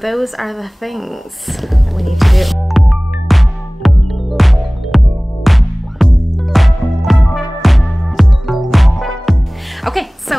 Those are the things that we need to do.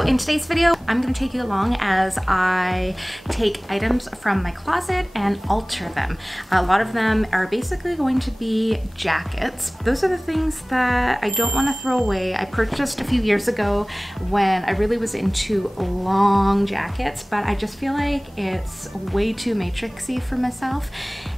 In today's video, I'm gonna take you along as I take items from my closet and alter them. A lot of them are basically going to be jackets. Those are the things that I don't wanna throw away. I purchased a few years ago when I really was into long jackets, but I just feel like it's way too matrixy for myself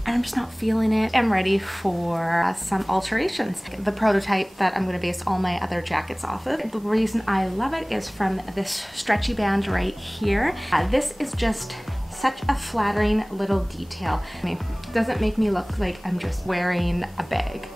and I'm just not feeling it. I'm ready for some alterations. The prototype that I'm gonna base all my other jackets off of. The reason I love it is from this stretchy band right here. Uh, this is just such a flattering little detail. I mean, it doesn't make me look like I'm just wearing a bag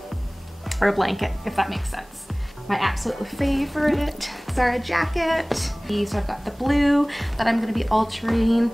or a blanket, if that makes sense. My absolute favorite Zara jacket. So I've got the blue that I'm gonna be altering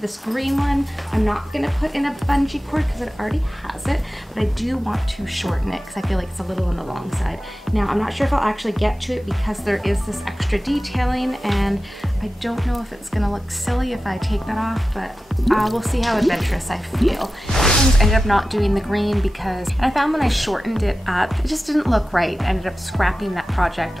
this green one, I'm not gonna put in a bungee cord because it already has it, but I do want to shorten it because I feel like it's a little on the long side. Now, I'm not sure if I'll actually get to it because there is this extra detailing and I don't know if it's gonna look silly if I take that off, but uh, we'll see how adventurous I feel. I ended up not doing the green because I found when I shortened it up, it just didn't look right. I ended up scrapping that project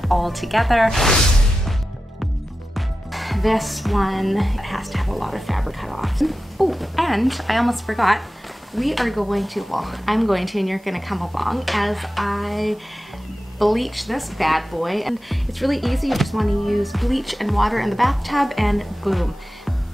altogether. This one has to have a lot of fabric cut off. Oh, and I almost forgot, we are going to, well, I'm going to and you're gonna come along as I bleach this bad boy. And it's really easy, you just wanna use bleach and water in the bathtub and boom.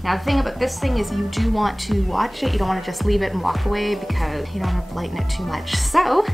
Now the thing about this thing is you do want to watch it. You don't want to just leave it and walk away because you don't want to lighten it too much. So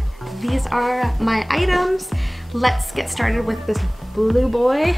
these are my items. Let's get started with this blue boy.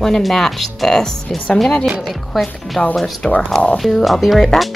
That's going to match this. So I'm going to do a quick dollar store haul. I'll be right back.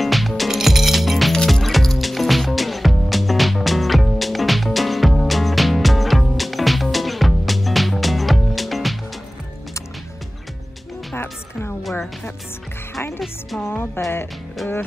That's gonna work. That's kind of small, but ugh,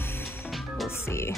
we'll see.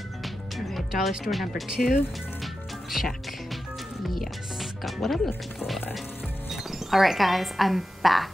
Okay, dollar store number two, check. Yes, got what I'm looking for. All right, guys, I'm back.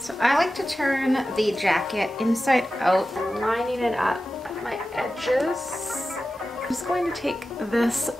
So I like to turn the jacket inside out, lining it up my edges. I'm just going to take this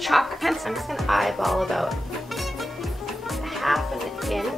chalk pencil. I'm just going to eyeball about half an inch.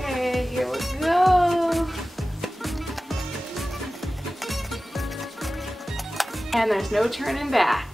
Okay, here we go. And there's no turning back.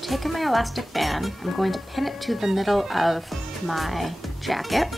I've taken my elastic band, I'm going to pin it to the middle of my jacket,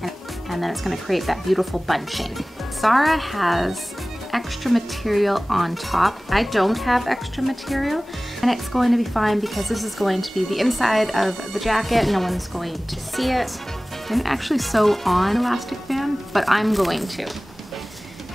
and, and then it's gonna create that beautiful bunching. Zara has extra material on top. I don't have extra material, and it's going to be fine because this is going to be the inside of the jacket. No one's going to see it. I didn't actually sew on elastic band, but I'm going to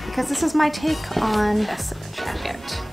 because this is my take on this jacket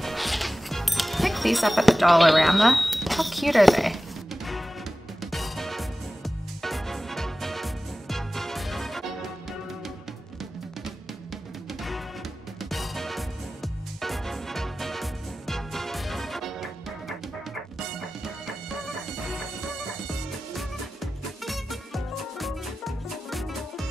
these up at the Dollarama. How cute are they?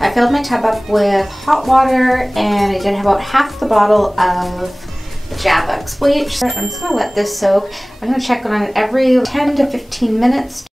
I filled my tub up with hot water and I did about half the bottle of Javex bleach. I'm just gonna let this soak. I'm gonna check on it every 10 to 15 minutes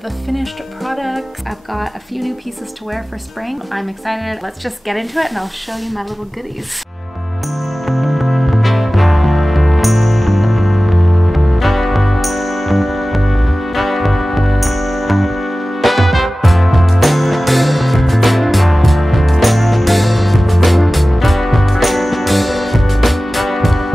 the finished products. I've got a few new pieces to wear for spring. I'm excited. Let's just get into it and I'll show you my little goodies.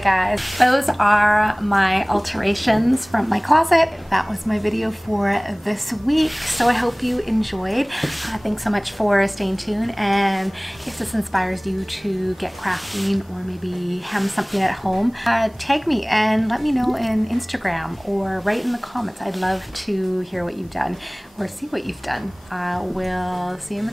Guys, those are my alterations from my closet. That was my video for this week. So I hope you enjoyed. Uh, thanks so much for staying tuned and if this inspires you to get crafting or maybe hem something at home, uh, tag me and let me know in Instagram or write in the comments. I'd love to hear what you've done or see what you've done. Uh, we'll see you in the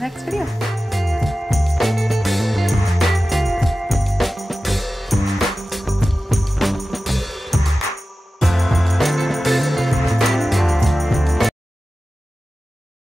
next video.